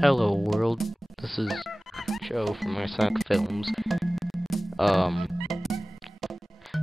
Hello world, this is Joe from Icelandik Films. Um,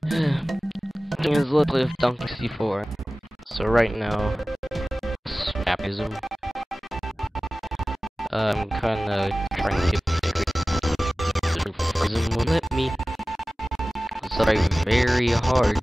thing is literally of Donkey C4. So right now, Snapism. I'm kinda trying to Prism will let me. So I very hard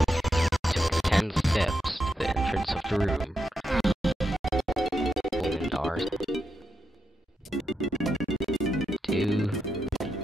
to 10 steps to the entrance of the room. Two.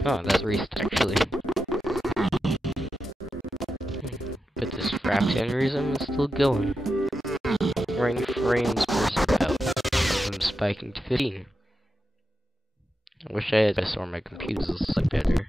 Oh, that's reset actually. But this fraction reason is still going. Running frames per second. Spiking to 15. I wish I had this or my computer's like better.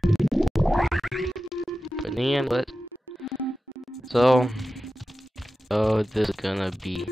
But in the? So, oh, this is gonna be.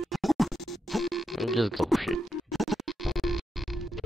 I'm just oh shit.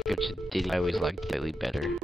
Which I always like Daily better.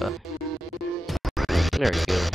Uh, there we go.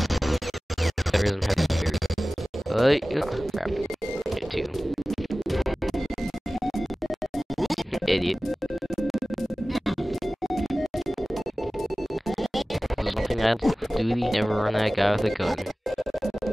Duty, never run at a guy with a gun.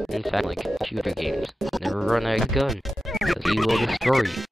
In fact, like shooter games, never run at a gun, because he will destroy you.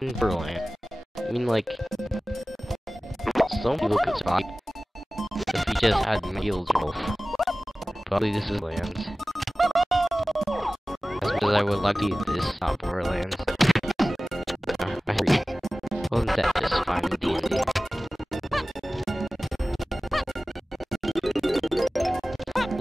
In Berlin. I mean, like, some people could survive if he just had meals wolf. Probably this is lands. That's because I would like to eat this top Borderlands.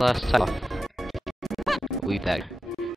Last time we that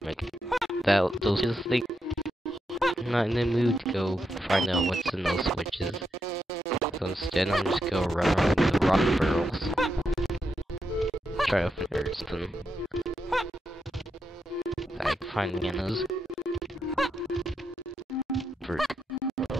like that those just like not in the mood to go find out what's in those switches. So instead I'm just go around the rock barrels. Try to find something. Like find Viennas. Frick.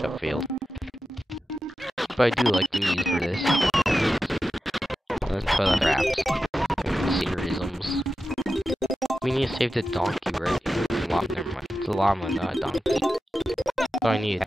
That failed. But I do like the music for this. We need to save the donkey, right? Llama, never mind. It's a llama, not a donkey. So I need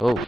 Oh.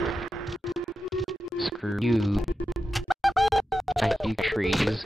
Screw you. I you trees.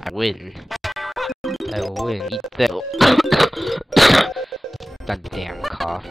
I win. I win. Eat that. that damn cough.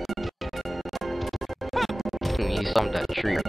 You saw that tree.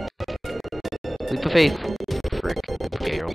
Leap of faith. Frick. Fail.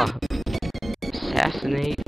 Assassinate.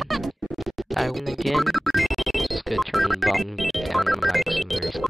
I win again. Just gonna turn the bomb down on my some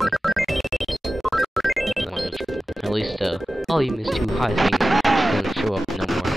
At least, uh, volume is too high, thing doesn't show up no more.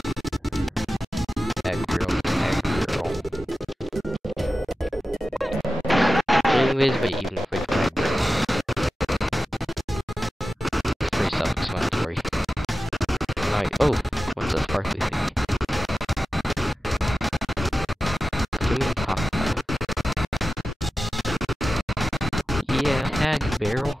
Tag barrel.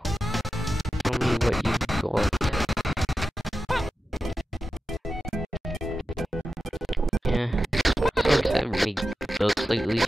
Tell me what you got. Yeah, lately.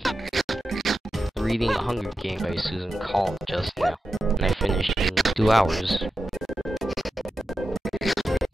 Reading Hunger Game by Suzanne Collins just now, and I finished in two hours.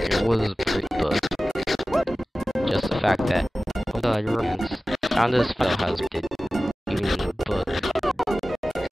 It was a pretty book. Just the fact that, oh god, romance. As fun as did even the book.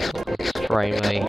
So let's try my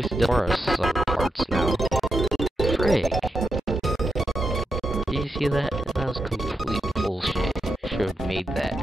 Least there are some parts now. Frick. Did you see that? That was complete bullshit. Should have made that.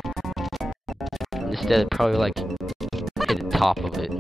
Instead, probably like hit the top of it.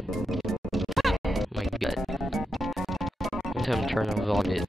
My god. gut. Anytime turn on it.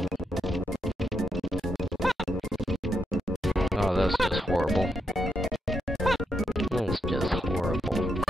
Oh, that's just horrible. That's just horrible.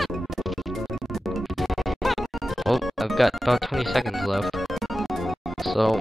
Got about 20 seconds left. So,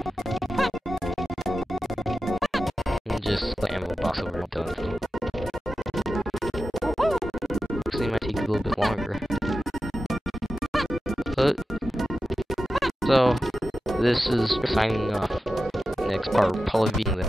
just the ammo box over and done. Actually, might take a little bit longer. But, so, this is signing off. Next part will probably be the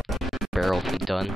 barrel be done.